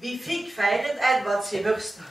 Vi fikk feiret Edvards bursdag.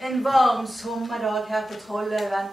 En varm sommerdag her på Trollhaugen.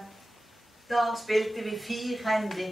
Da spilte vi firhendig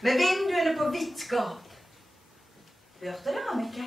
med vinduene på vidt gap. Hørte dere ham ikke?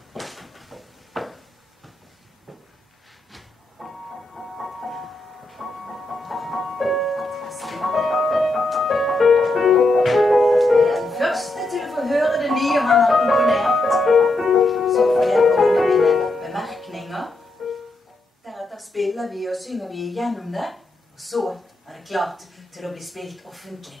Deretter vi og synger vi igjennom det. Og så er det klart til å bli spilt offentlig.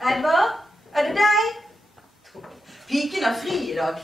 Edvard, er det deg? Piken har fri i dag.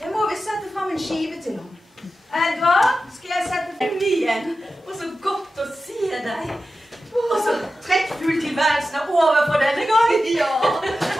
Jeg må visst sette fram en skive til ham. Edvard, skal jeg sette frem igjen. Og så godt å se deg. Og så trekkfull tilværelsen er over for denne gang. Ja.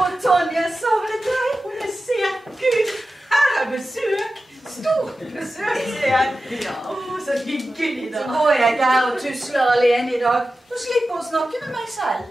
Og Tonje, jeg savnet deg. Og jeg ser Gud, her er besøk. Stort besøk, ser jeg. Ja. Så hyggelig, Så går jeg der og tusler alene i dag. Så slipper hun å snakke med meg selv.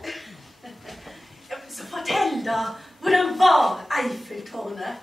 Ja, Så fortell, da. Hvordan var Eiffeltårnet?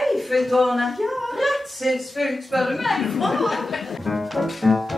Eiffeltårnet. Ja. Redselsfullt, spør du meg.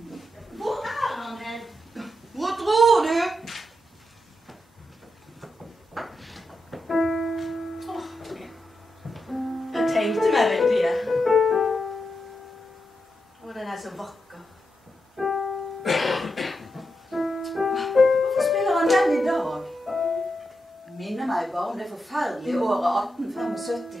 bare om det forferdelige året 1875.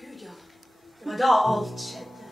Gud, ja. Det var da alt skjedde.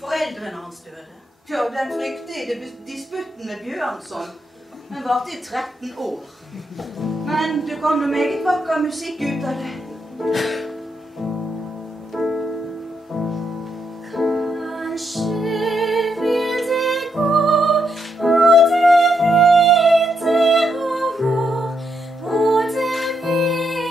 Foreldrene hans døde. Ja, den fryktelige disputten med Bjørnson. Den varte i 13 år. Men det kom noe meget vakker musikk ut av det.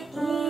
Men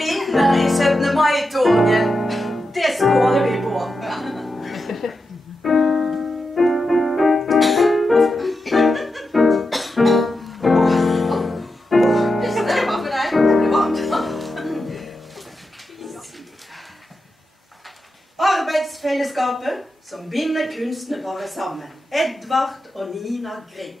Nina Grieg.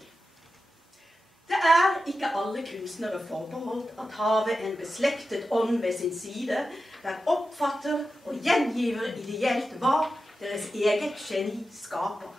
Det er ikke alle kunstnere forbeholdt at havet en beslektet ånd ved sin side, der oppfatter og gjengiver ideelt hva deres eget geni skaper.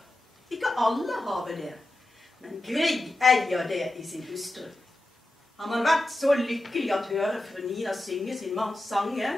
Ikke alle har det, men Grieg eier det i sin hustru. Har man vært så lykkelig at høre fru Nina synge sin manns sange,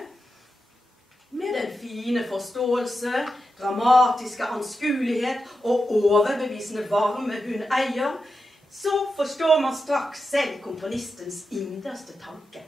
med den fine forståelse, dramatiske anskuelighet og overbevisende varme hun eier, så forstår man straks selv komponistens innerste tanke.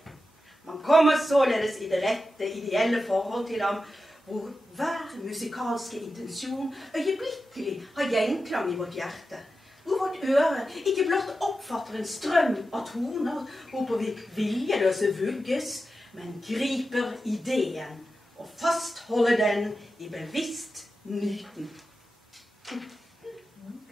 Man kommer således i det rette, ideelle forhold til ham, hvor hver musikalske intensjon øyeblikkelig har gjenklang i vårt hjerte. Hvor vårt øre ikke blott oppfatter en strøm av toner hvorpå vi viljeløse vugges, men griper ideen og fastholde den i bevisst nyten.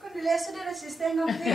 Kan du lese det der siste en gang til?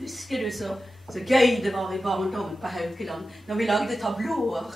Husker du så, så gøy det var i barndommen på Haukeland når vi lagde tablåer?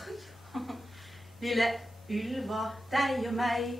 Lille Ylva, deg og meg,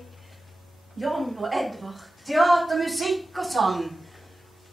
John og Edvard. Teater, musikk og sang.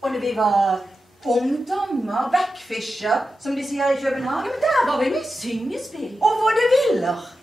Og når vi var ungdommer, backfisher, som de sier i København, Ja, men der var vi med i syngespill. Og vaudeviller.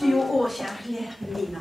Valgte jo òg kjærligheten, Nina.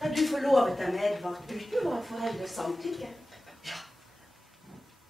Da du forlovet deg med Edvard uten våre foreldres samtykke.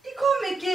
De kom ikke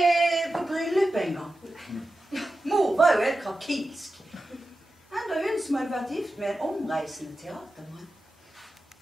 på bryllup engang. Ja, Mor var jo helt krakilsk. Enda hun som hadde vært gift med en omreisende teatermann.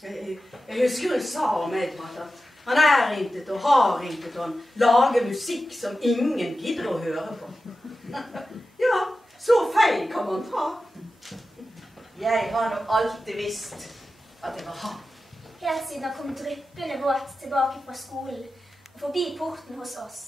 Jeg, jeg husker hun sa om Edvard at han er intet og har intet, og han lager musikk som ingen gidder å høre på. Ja, så feil kan man ta. Jeg har nå alltid visst at det var han. Helt siden han kom dryppende våt tilbake fra skolen og forbi porten hos oss.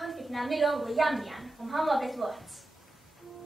Han fikk nemlig lov å gå hjem igjen om han var blitt våt.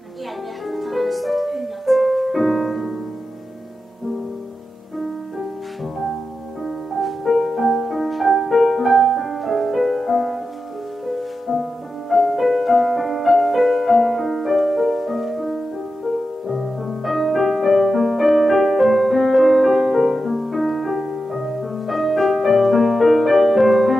Men jeg vet at han hadde stått under til.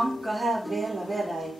Tanker her dveler ved deg?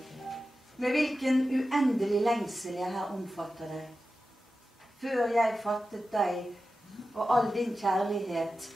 Med hvilken uendelig lengsel jeg her omfatter deg? Før jeg fattet deg og all din kjærlighet,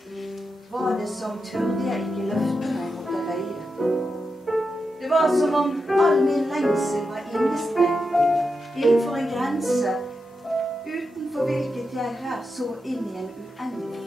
var det som turde jeg ikke løfte meg mot det høye. Det var som om all min lengsel var innestengt innenfor en grense utenfor hvilket jeg her så inn i en uendelig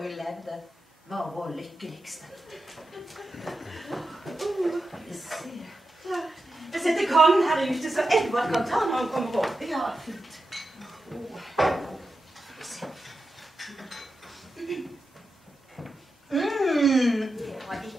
Hun levde, var vår lykkeligste. Vi. Jeg setter kannen her ute, så Edvard kan ta når han kommer opp. Ja, fint. Vi. Mm,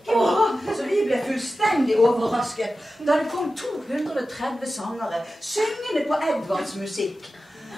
bra. Så vi ble fullstendig overrasket da det kom 230 sangere syngende på Edvards musikk.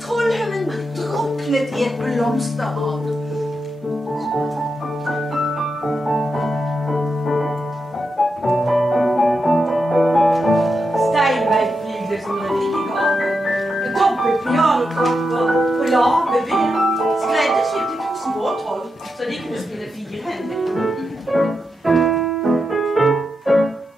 Trollhaugen druknet i et blomsterhav. Steinveikflygler som en i gave. Med dobbelt pianokapper og lave ben. Skreddersydd til to småtroll, så de kunne spille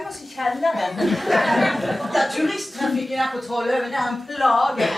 hjemme i kjelleren. Der turisttrafikken er på Trollhaugen, det er en plage.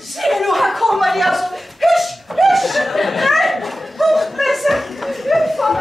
Se nå, her kommer de altså. Hysj! Hysj! Nei! Bort med seg! Huff a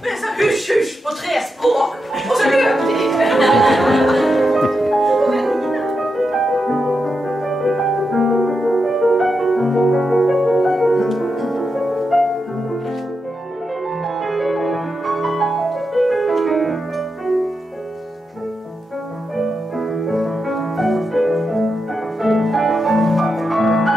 Men jeg hysj, hysj på tre språk, og så løp de!